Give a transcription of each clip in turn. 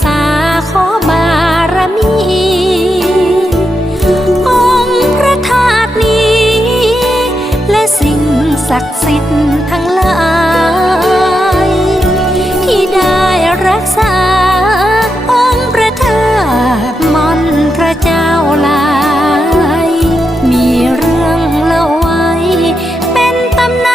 สาขอบารมีองค์พระธาตุนี้ และสิ่งศักดิ์สิทธิ์ทั้ง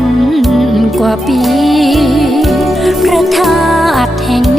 นกว่าปี พระธาตุแห่ง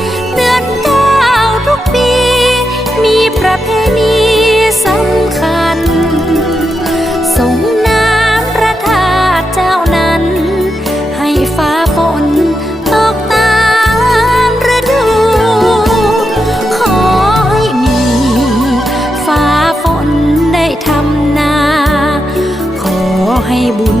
ให้บุญ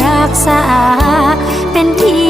รักษาเป็นที่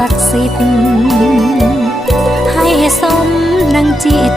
ศักดิ์สิทธิ์ให้สมนังจิต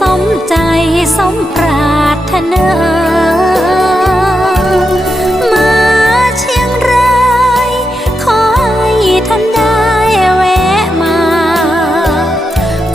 สมใจสมปรารถนา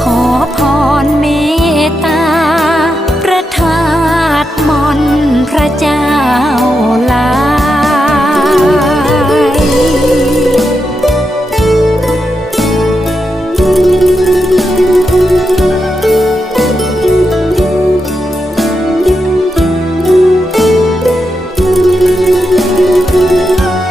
ขอพรเมตตาประทานมเจ้า